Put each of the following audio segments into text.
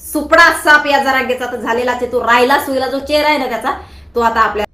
सुपडा साप या जरांगेचा तर झालेलाच आहे तो राहिला सुईला जो चेहरा आहे ना त्याचा तो आता आपल्या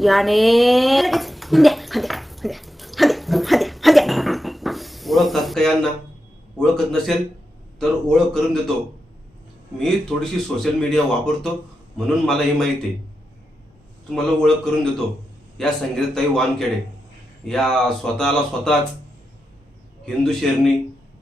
याने ओळखतात का यांना ओळखत नसेल तर ओळख करून देतो मी थोडीशी सोशल मीडिया वापरतो म्हणून मला हे माहिती आहे तुम्हाला ओळख करून देतो या संगीताताई वानखेडे या स्वतःला स्वतःच हिंदू शेरणी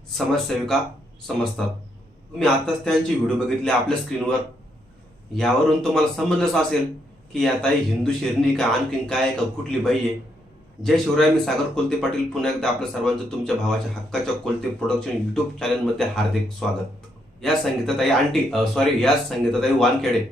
समाजसेविका समजतात. तुम्ही आताच त्यांची व्हिडिओ बघितले आपल्या स्क्रीनवर. यावरून तुम्हाला समजलंच असेल की या ताई हिंदू शेरणी का आणखीन काय आहे का कुठली बाई आहे. जय शिवराय मी सागर कोलते पाटील. पुन्हा एकदा आपल्या सर्वांचं तुमच्या भावाच्या हक्काच्या कोलते प्रोडक्शन युट्यूब चॅनलमध्ये हार्दिक स्वागत. या संगीताताई आंटी सॉरी या संगीताताई वानखेडे.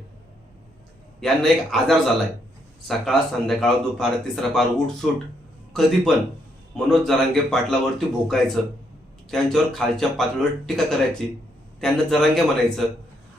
यांना एक आजार झालाय. सकाळ संध्याकाळ दुपार तिसरा पार उठसूट. कधी पण मनोज जरांगे पाटलावरती भोकायचं. त्यांच्यावर खालच्या पातळीवर टीका करायची. त्यांना जरांगे म्हणायचं.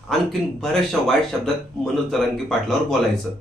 आणखीन बऱ्याचशा वाईट शब्दात मनोज जरांगे पाटलावर बोलायचं.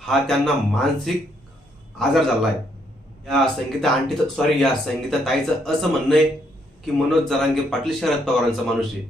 हा त्यांना मानसिक आजार झाला आहे या संगीता आंटीचं सॉरी या संगीता ताईचं असं म्हणणं आहे की मनोज जरांगे पाटील शरद पवारांचा माणूस आहे.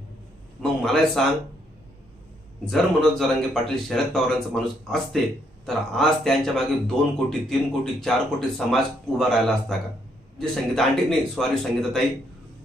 मग मला सांग जर मनोज जरांगे पाटील शरद पवारांचा माणूस असते तर आज त्यांच्या मागे दोन कोटी तीन कोटी चार कोटी समाज उभा राहिला असता का? जे संगीता आंटी नाही सॉरी संगीताताई.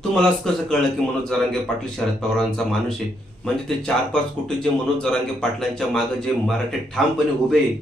तुम्हाला तुम्हालाच कसं कळलं की मनोज जरांगे पाटील शरद पवारांचा माणूस आहे? म्हणजे ते चार पाच कोटी जे मनोज जरांगे पाटलांच्या मागे जे मराठी ठामपणे उभे आहे,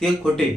ते खोटे.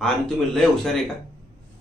आणि तुम्ही लय हुशार आहे का?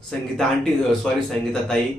संगीता आंटी सॉरी संगीता ताई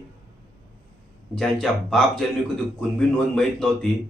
ज्यांच्या बाप जन्मी कधी कुणबी नोंद माहीत नव्हती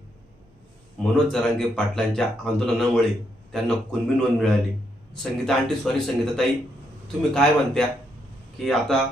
मनोज जरांगे पाटलांच्या आंदोलनामुळे त्यांना कुणबी नोंद मिळाली. संगीता आंटी सॉरी संगीता ताई तुम्ही काय म्हणत्या की आता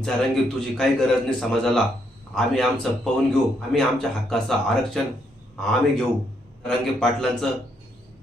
जरांगे तुझी काही गरज नाही समाजाला. आम्ही आमचं पाहून घेऊ. आम्ही आमच्या हक्काचं आरक्षण आम्ही घेऊ. रंगे पाटलांचं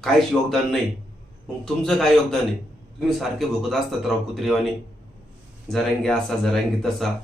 काहीच योगदान नाही. मग तुमचं काय योगदान आहे? तुम्ही सारखे भोगत असतात राव कुत्रेवानी जरंगी असा जरंगी तसा.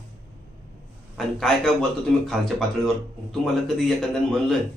आणि काय काय बोलतो तुम्ही खालच्या पातळीवर? तुम्हाला कधी एखाद्यानं म्हणलं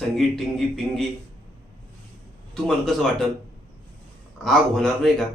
संगी टिंगी पिंगी? तुम्हाला कसं वाटल? आग होणार नाही का?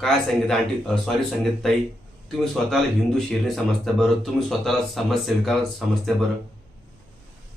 काय संगीत आंटी? सॉरी संगीत ताई. तुम्ही स्वतःला हिंदू शिरणी समजता बरं तुम्ही स्वतःला समाजसेविका समजता बरं.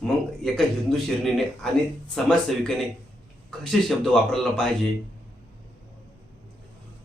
मग एका हिंदू शिरणीने आणि समाजसेविकेने कसे शब्द वापरायला पाहिजे?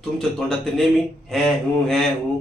तुमच्या तोंडात ते नेहमी हे हू हे हू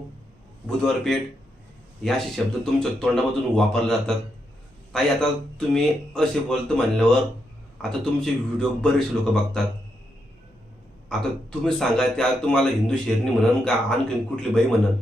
बुधवार पेठ याशी शब्द तुमच्या तोंडामधून वापरले जातात. ताई आता तुम्ही असे बोलतो म्हणल्यावर आता तुमचे व्हिडिओ बरेचसे लोक बघतात. आता तुम्ही सांगा त्या तुम्हाला हिंदू शेरणी म्हणन का? आणखीन कुठली बाई म्हणन?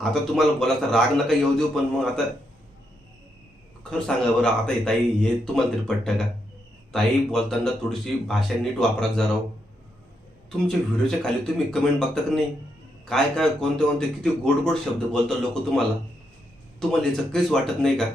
आता तुम्हाला बोलायचा राग नका येऊ देऊ पण मग आता खरं सांगा बरं आता हे ताई हे तुम्हाला तरी पटतं का? ताई बोलताना थोडीशी भाषा नीट वापरात जा हो. तुमच्या व्हिडिओच्या खाली तुम्ही कमेंट बघता का नाही? काय काय कोणते कोणते किती गोड गोड शब्द बोलतात लोक तुम्हाला? तुम्हाला याचं काहीच वाटत नाही का?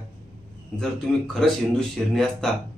जर तुम्ही खरंच हिंदू शिरणी असता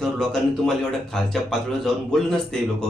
तर लोकांनी तुम्हाला एवढ्या खालच्या पातळीवर जाऊन बोलले नसते लोक.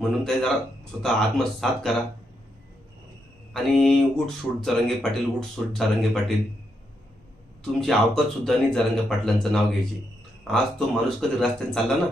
म्हणून ते जरा स्वतः आत्मसात करा. आणि उठ सूट जरंगे पाटील उठ सूट जरंगे पाटील. तुमची अवकात सुद्धा नाही जरंगे पाटलांचं नाव घ्यायची. आज तो माणूस कधी रस्त्याने चालला ना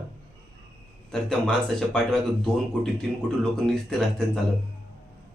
तर त्या माणसाच्या पाठीमागे दोन कोटी तीन कोटी लोक निसते रस्त्याने चालत.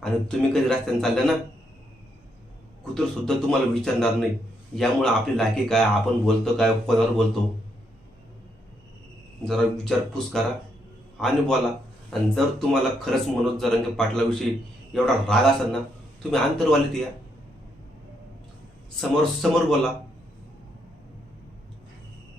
आणि तुम्ही कधी रस्त्याने चालले ना कुत्र सुद्धा तुम्हाला विचारणार नाही. यामुळे आपली लायकी काय आपण बोलतो काय कोणावर बोलतो? जरा विचारपूस करा आणि बोला. आणि जर तुम्हाला खरंच मनोज जरंगे पाटलाविषयी एवढा राग असेल ना तुम्ही आंतरवालीत या. समोर समोर बोला.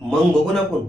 मग बघू ना आपण.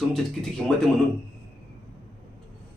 तुमच्यात किती किंमत आहे म्हणून.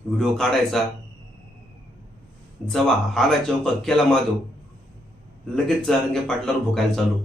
व्हिडिओ काढायचा. जवा हाला चौका केला माधव. लगेच जारंगे पाटलावर भुकायला चालू.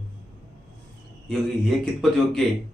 योग्य हे कितपत योग्य आहे?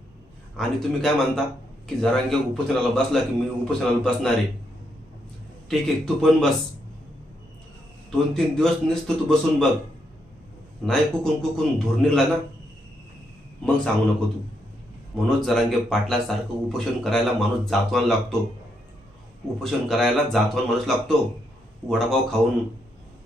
आणि तुम्ही काय म्हणता? की जरांगे उपोषणाला बसला की मी उपोषणाला बसणार आहे? ठीक आहे तू पण बस. दोन तीन दिवस नुसतं तू बसून बघ. नाही कुकून कुकून धूर निघला ना मग सांगू नको तू. मनोज जरांगे पाटलासारखं उपोषण करायला माणूस जातवान लागतो. उपोषण करायला जातवान माणूस लागतो. वडापाव खाऊन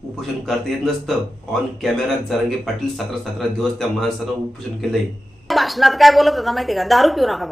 उपोषण करता येत नसतं. ऑन कॅमेऱ्यात जरांगे पाटील सतरा सतरा दिवस त्या माणसानं उपोषण केलंय. भाषणात काय बोलत होता माहितीये का? दारू पिऊ नका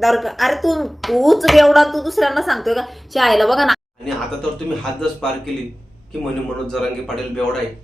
दारू पिऊ. अरे तू तूच एवढा तू दुसऱ्यांना सांगतोय का? शाळेला बघा ना. आणि आता तर तुम्ही हात जस पार केली. की म्हणे मनोज जरांगे पाटील बेवडा आहे.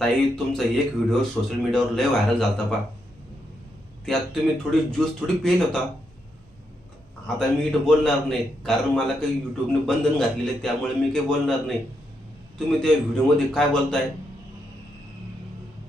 ताई तुमचा एक व्हिडिओ सोशल मीडियावर लय व्हायरल झाला पा त्यात तुम्ही थोडी ज्यूस थोडी पेल होता. आता मी इथं बोलणार नाही कारण मला काही युट्यूबने बंधन घातलेले त्यामुळे मी काही बोलणार नाही. तुम्ही त्या व्हिडिओमध्ये काय बोलताय?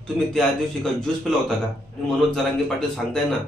तुम्ही त्या दिवशी का ज्यूस पिला होता का? आणि मनोज जरांगे पाटील सांगताय ना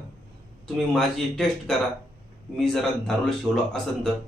तुम्ही माझी टेस्ट करा. मी जरा दारूला शिवलो असन तर.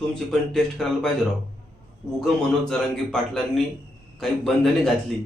तुमची पण टेस्ट करायला पाहिजे राव. उग मनोज जरांगे पाटलांनी काही बंधने घातली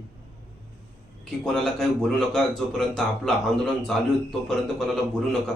की कोणाला काही बोलू नका जोपर्यंत आपलं आंदोलन चालू आहे तोपर्यंत कोणाला बोलू नका.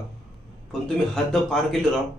पण तुम्ही हद्द पार केली राव.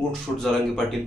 उठ सूट जरांगे पाटील.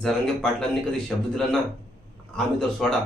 जरांगे पाटलांनी कधी शब्द दिला ना आम्ही तर सोडा.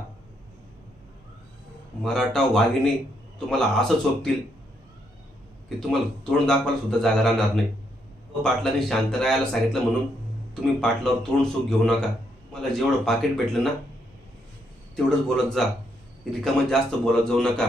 मराठा वाघिणी तुम्हाला असं चोपतील की तुम्हाला तोंड दाखवायला सुद्धा जागा राहणार नाही. व पाटलांनी शांत राहायला सांगितलं म्हणून तुम्ही पाटलावर तोंड सुख घेऊ नका. मला जेवढं पाकिट भेटलं ना तेवढंच बोलत जा. रिकामं जास्त बोलत जाऊ नका.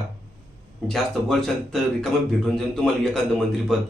जास्त बोलशाल तर रिकामं भेटून जाईल तुम्हाला एखादं मंत्रीपद.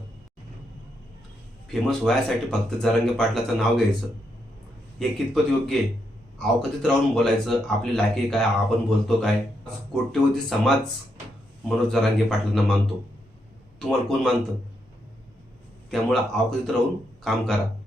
फेमस व्हायसाठी फक्त जरांगे पाटलाचं नाव घ्यायचं. हे कितपत योग्य आहे? अवकथित राहून बोलायचं. आपली लायकी काय आपण बोलतो काय? कोट्यवधी समाज मनोज जरांगे पाटलांना मानतो. तुम्हाला कोण मानतं? त्यामुळं अवकथित राहून काम करा.